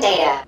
Data.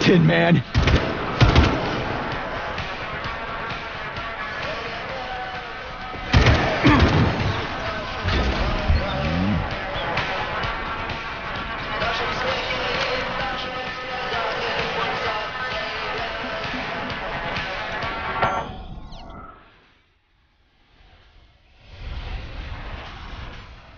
Tin Man.